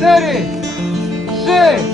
cztery, trzy,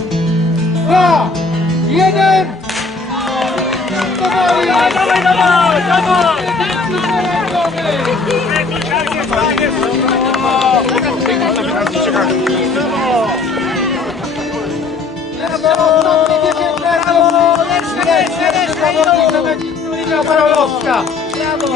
dwa, jeden. Startowali! Dawaj, dawaj, dawaj!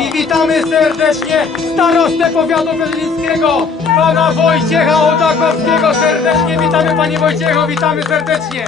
I witamy serdecznie starostę powiatu berlińskiego, pana Wojciecha Odakowskiego. Serdecznie witamy panie Wojciecho, witamy serdecznie.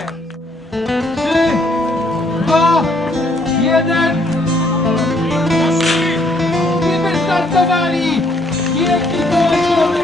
Trzy, dwa, jeden. I wystartowali! Piękny połączony!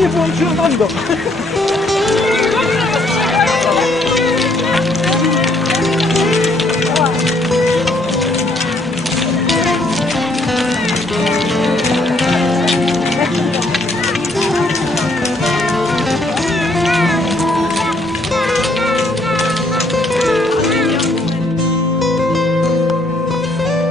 Nie włączyłem Mando!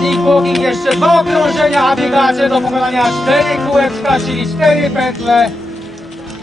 Nordic Walking jeszcze dwa okrążenia, a biegacze do pokonania cztery kółeczka, czyli cztery pętle,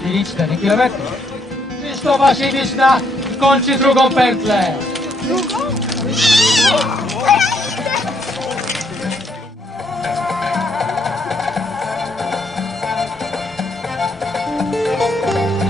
czyli cztery kilometry. Krzysztof Wasiewicz na kończy drugą pętlę.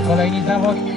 Kolejni zawodnik.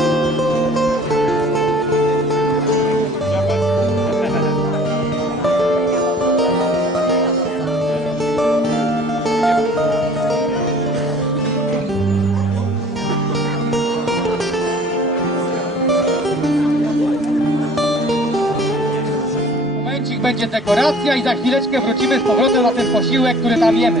Będzie dekoracja i za chwileczkę wrócimy z powrotem na ten posiłek, który tam jemy.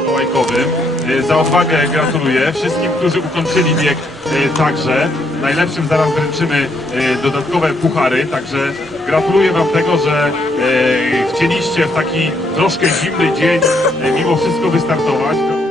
Mikołajkowym. E, Za odwagę gratuluję wszystkim, którzy ukończyli bieg e, także. Najlepszym zaraz wręczymy e, dodatkowe puchary, także gratuluję Wam tego, że chcieliście w taki troszkę zimny dzień mimo wszystko wystartować.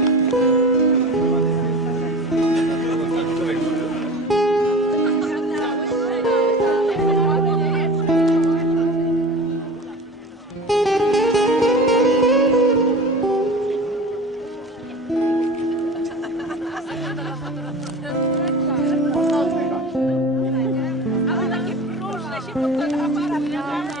我们干嘛呀？